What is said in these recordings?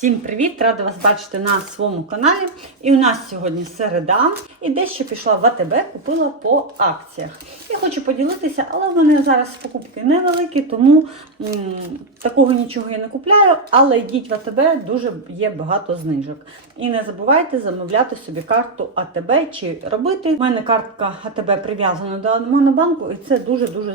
Привіт! Рада вас бачити на своєму каналі. І у нас сьогодні середа. І дещо пішла в АТБ, купила по акціях. Я хочу поділитися, але в мене зараз покупки невеликі, тому м, такого нічого я не купляю. Але йдіть в АТБ, дуже є багато знижок. І не забувайте замовляти собі карту АТБ чи робити. У мене картка АТБ прив'язана до Монобанку, і це дуже-дуже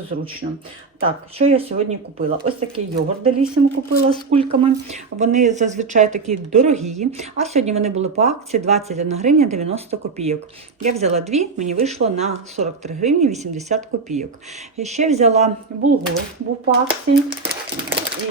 зручно. Так, що я сьогодні купила? Ось такий йогурт Делісім купила з кульками. Вони зазвичай такі дорогі. А сьогодні вони були по акції 21 гривня 90 копійок. Я взяла дві, мені вийшло на 43 гривні 80 копійок. І ще взяла булгур, був по акції.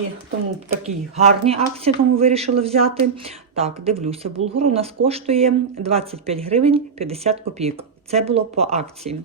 І тому такі гарні акції, тому вирішила взяти. Так, дивлюся, булгур у нас коштує 25 гривень 50 копійок. Це було по акції.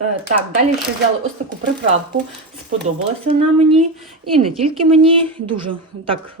Е, Так, далі ще взяли ось таку приправку. Сподобалася вона мені. І не тільки мені, дуже так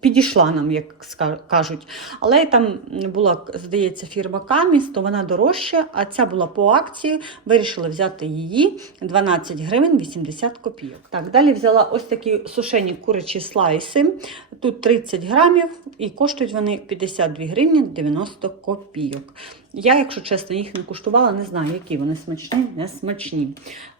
підійшла нам, як кажуть. Але там була, здається, фірма Каміс, то вона дорожча, а ця була по акції. Вирішили взяти її 12 гривень 80 копійок. Так, далі взяла ось такі сушені курячі слайси. Тут 30 грамів і коштують вони 52 гривні 90 копійок. Я, якщо чесно, їх не куштувала, не знаю, які вони смачні, не смачні.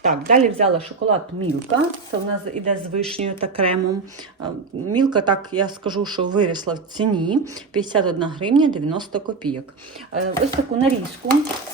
Так, далі взяла шоколад Мілка. Це у нас іде з вишнею та кремом. Е, Мілка, так я скажу, що виросла в ціні 51 гривня 90 копійок. Е, Ось таку нарізку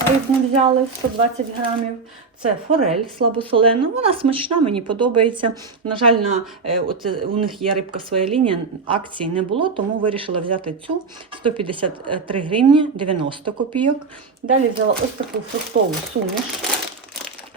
рибну взяли 120 грамів. Це форель слабосолена. Вона смачна, мені подобається. На жаль, на, е, оце, у них є рибка своя лінія, акції не було, тому вирішила взяти цю 153 гривні 90 копійок. Далі взяла ось таку фруктову суміш.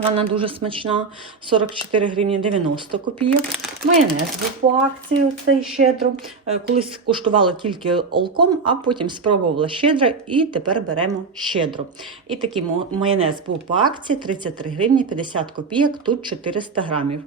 Вона дуже смачна, 44 гривні 90 копійок. Майонез був по акції цей щедро. Е, Колись куштувала тільки олком, а потім спробувала щедро і тепер беремо щедро. І такий майонез був по акції 33 гривні 50 копійок, тут 400 грамів.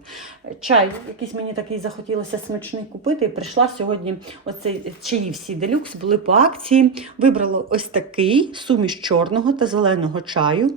Чай, якийсь мені такий захотілося смачний купити. І прийшла сьогодні оцей чаї всі делюкс були по акції. Вибрала ось такий суміш чорного та зеленого чаю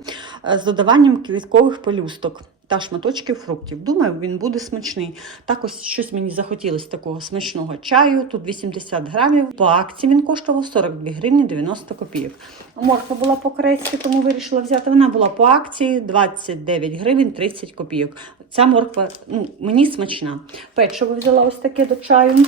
е, з додаванням квіткових пелюсток та шматочків фруктів. Думаю, він буде смачний. Так ось щось мені захотілося такого смачного чаю. Тут 80 грамів. По акції він коштував 42 гривні 90 копійок. Морква була по-корейськи, тому вирішила взяти. Вона була по акції 29 гривень 30 копійок. Ця морква ну, мені смачна. Печиво взяла ось таке до чаю.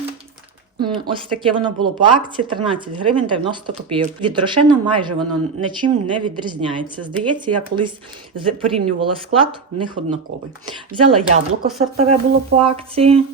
Ось таке воно було по акції 13 гривень 90 копійок. Від Рошена майже воно нічим не відрізняється. Здається, я колись порівнювала склад, в них однаковий. Взяла яблуко сортове було по акції.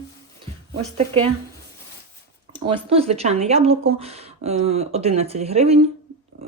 Ось таке. Ось, ну, звичайне яблуко е, 11 гривень.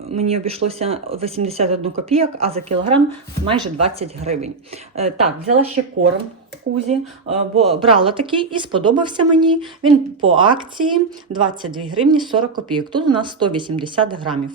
Мені обійшлося 81 копійок, а за кілограм майже 20 гривень. Е, Так, взяла ще корм кузі, е, бо брала такий і сподобався мені. Він по акції 22 гривні 40 копійок. Тут у нас 180 грамів.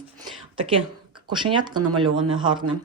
Таке кошенятка намальоване гарне.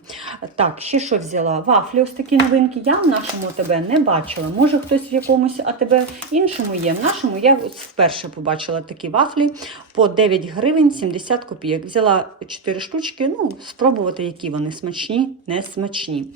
Так, ще що взяла? Вафлі, ось такі новинки. Я в нашому АТБ не бачила. Може хтось в якомусь АТБ іншому є. В нашому я ось вперше побачила такі вафлі по 9 гривень 70 копійок. Взяла 4 штучки, ну, спробувати, які вони смачні, не смачні.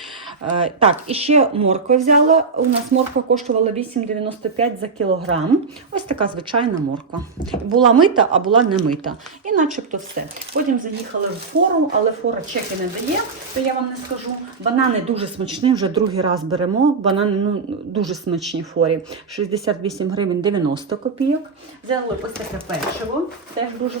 Е, Так, і ще моркви взяла. У нас морква коштувала 8,95 за кілограм. Ось така звичайна морква. Була мита, а була не мита. І начебто все. Потім заїхали в фору, але фора чеки не дає, то я вам не скажу. Банани дуже смачні, вже другий раз беремо. Банани ну, дуже смачні в форі. 68 гривень 90 копійок. Взяли ось таке печиво, теж дуже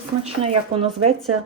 смачне, як воно зветься.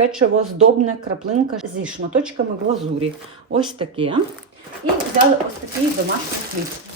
Печиво здобне краплинка зі шматочками глазурі. Ось таке. І взяли ось такий домашній хліб.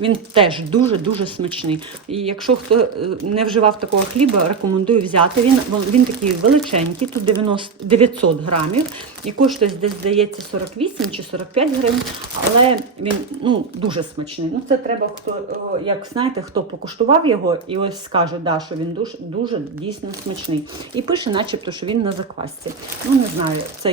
Він теж дуже-дуже смачний. І якщо хто е, не вживав такого хліба, рекомендую взяти. Він, він такий величенький, тут 90, 900 грамів, і коштує десь, здається, 48 чи 45 гривень, але він ну, дуже смачний. Ну, це треба, хто, як знаєте, хто покуштував його і ось скаже, да, що він дуже, дуже дійсно смачний. І пише, начебто, що він на заквасці. Ну, не знаю, це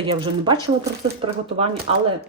я вже не бачила процес приготування, але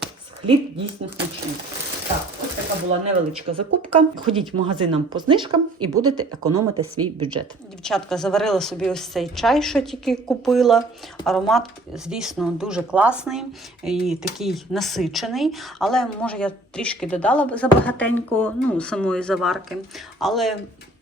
хліб дійсно смачний. Так, ось така була невеличка закупка. Ходіть магазинам по знижкам і будете економити свій бюджет. Дівчатка заварила собі ось цей чай, що тільки купила. Аромат, звісно, дуже класний і такий насичений. Але може я трішки додала забагатенько, ну, самої заварки. Але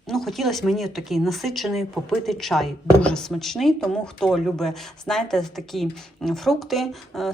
Ну, хотілося мені такий насичений попити чай. Дуже смачний, тому хто любить, знаєте, такі фрукти, е,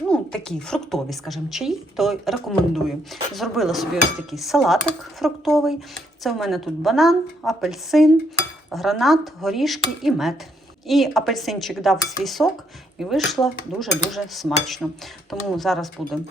ну, такі фруктові, скажімо, чаї, то рекомендую. Зробила собі ось такий салатик фруктовий. Це в мене тут банан, апельсин, гранат, горішки і мед. І апельсинчик дав свій сок, і вийшло дуже-дуже смачно. Тому зараз буду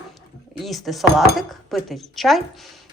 їсти салатик, пити чай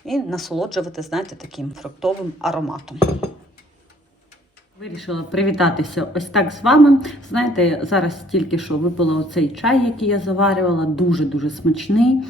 і насолоджувати, знаєте, таким фруктовим ароматом. Вирішила привітатися ось так з вами. Знаєте, зараз тільки що випила оцей чай, який я заварювала, дуже-дуже смачний.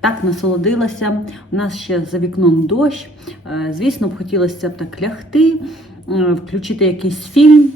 Так насолодилася. У нас ще за вікном дощ. Е, Звісно, б хотілося б так лягти, е, включити якийсь фільм.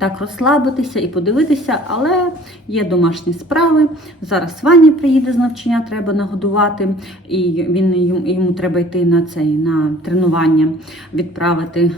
Так розслабитися і подивитися, але є домашні справи. Зараз Ваня приїде з навчання, треба нагодувати, і він йому, треба йти на цей на тренування, відправити.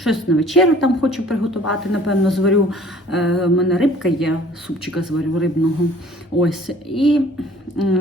Щось на вечерю там хочу приготувати, напевно, зварю. Е, У мене рибка є, супчика зварю рибного. Ось. І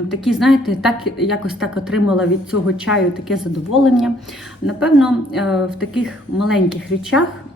такі, знаєте, так якось так отримала від цього чаю таке задоволення. Напевно, е, в таких маленьких речах е,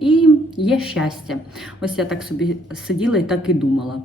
і є щастя. Ось я так собі сиділа і так і думала.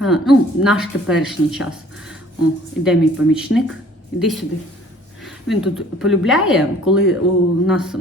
Е, Ну, наш теперішній час. О, іде мій помічник, іди сюди. Він тут полюбляє, коли у нас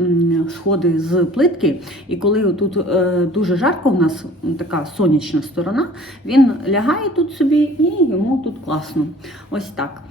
сходи з плитки, і коли тут е, дуже жарко, у нас така сонячна сторона, він лягає тут собі і йому тут класно. Ось так.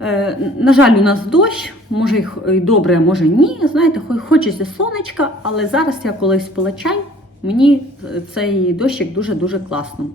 Е, На жаль, у нас дощ, може й добре, а може ні. Знаєте, хочеться сонечка, але зараз я колись пила чай. Мені е, цей дощик дуже-дуже класно.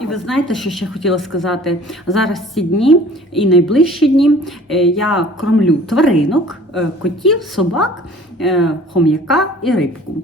І ви знаєте, що ще хотіла сказати? Зараз ці дні і найближчі дні е, я кормлю тваринок, котів, собак, хом'яка і рибку.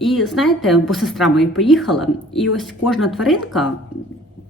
І знаєте, бо сестра моя поїхала, і ось кожна тваринка.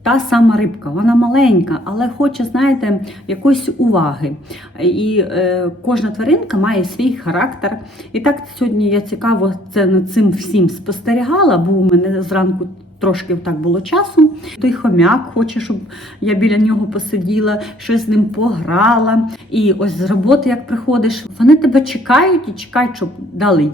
Та сама рибка, вона маленька, але хоче, знаєте, якоїсь уваги. І е, кожна тваринка має свій характер. І так сьогодні я цікаво це над цим всім спостерігала, бо у мене зранку трошки так було часу. Той хомяк хоче, щоб я біля нього посиділа, щось з ним пограла. І ось з роботи, як приходиш, вони тебе чекають і чекають, щоб дали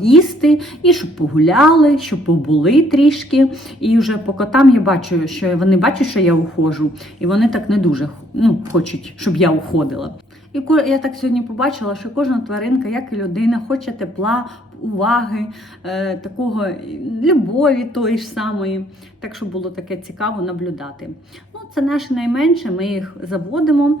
їсти, і щоб погуляли, щоб побули трішки. І вже по котам я бачу, що вони бачать, що я уходжу, і вони так не дуже ну, хочуть, щоб я уходила. І я так сьогодні побачила, що кожна тваринка, як і людина, хоче тепла, уваги, е, такого е, любові тої ж самої. Так що було таке цікаво наблюдати. Ну, це наше найменше, ми їх заводимо.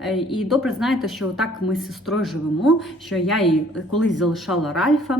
Е, і добре знаєте, що так ми з сестрою живемо, що я її колись залишала Ральфа.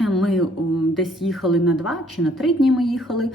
Ми десь їхали на два чи на три дні ми їхали.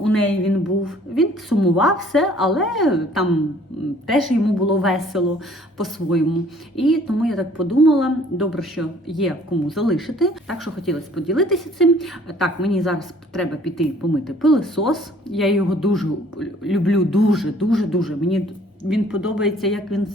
У неї він був. Він сумував все, але там теж йому було весело по-своєму. І тому я так подумала: добре, що є кому залишити. Так що хотілося поділитися цим. Так, мені зараз треба піти помити пилисос. Я його дуже люблю, дуже, дуже, дуже. Мені він подобається, як він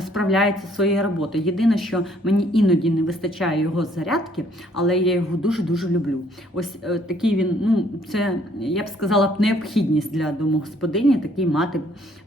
справляється зі своєю роботою. Єдине, що мені іноді не вистачає його зарядки, але я його дуже дуже люблю. Ось е, такий він, ну це я б сказала необхідність для домогосподині, такий мати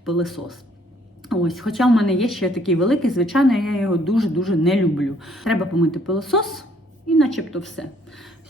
пилисос. Ось, хоча в мене є ще такий великий, звичайно, я його дуже-дуже не люблю. Треба помити пилосос і начебто все.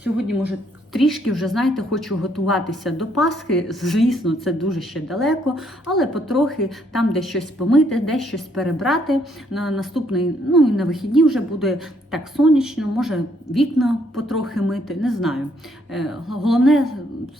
Сьогодні, може, трішки вже, знаєте, хочу готуватися до Пасхи. Звісно, це дуже ще далеко, але потрохи там, де щось помити, де щось перебрати. На наступний, ну і на вихідні вже буде так сонячно, може вікна потрохи мити, не знаю. Е, Головне,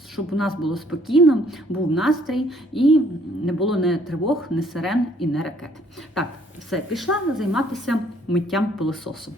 щоб у нас було спокійно, був настрій і не було ні тривог, ні сирен і ні ракет. Так, все, пішла займатися миттям пилососу.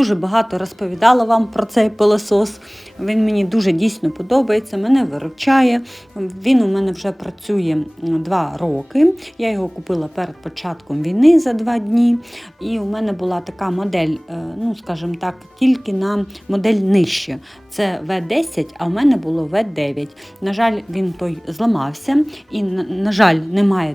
Дуже багато розповідала вам про цей пилосос. Він мені дуже дійсно подобається, мене виручає. Він у мене вже працює два роки. Я його купила перед початком війни за два дні. І у мене була така модель, е, ну скажімо так, тільки на модель нижче. Це В10, а в мене було В9. На жаль, він той зламався, і, на жаль, немає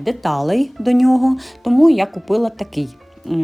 деталей до нього, тому я купила такий.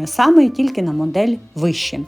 Саме тільки на модель вище.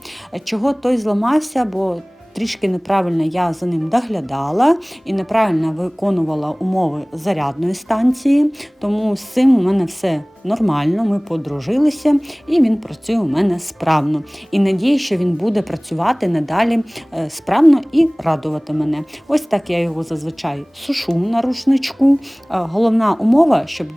Чого той зламався, бо трішки неправильно я за ним доглядала і неправильно виконувала умови зарядної станції, тому з цим у мене все нормально. Ми подружилися, і він працює у мене справно. І надію, що він буде працювати надалі е, справно і радувати мене. Ось так я його зазвичай сушу на рушничку. Е, Головна умова, щоб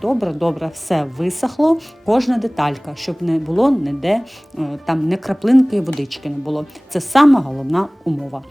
добре-добре все висохло, кожна деталька, щоб не було ніде е, там не краплинки водички не було. Це сама головна умова.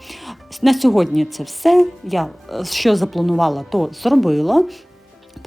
На сьогодні це все. Я що запланувала, то зробила.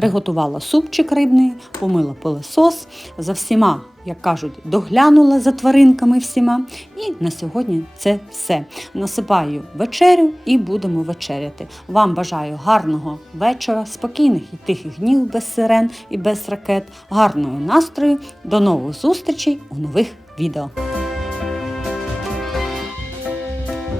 Приготувала супчик рибний, помила пилосос, за всіма, як кажуть, доглянула за тваринками всіма. І на сьогодні це все. Насипаю вечерю і будемо вечеряти. Вам бажаю гарного вечора, спокійних і тихих днів без сирен і без ракет, гарного настрою. До нових зустрічей у нових відео.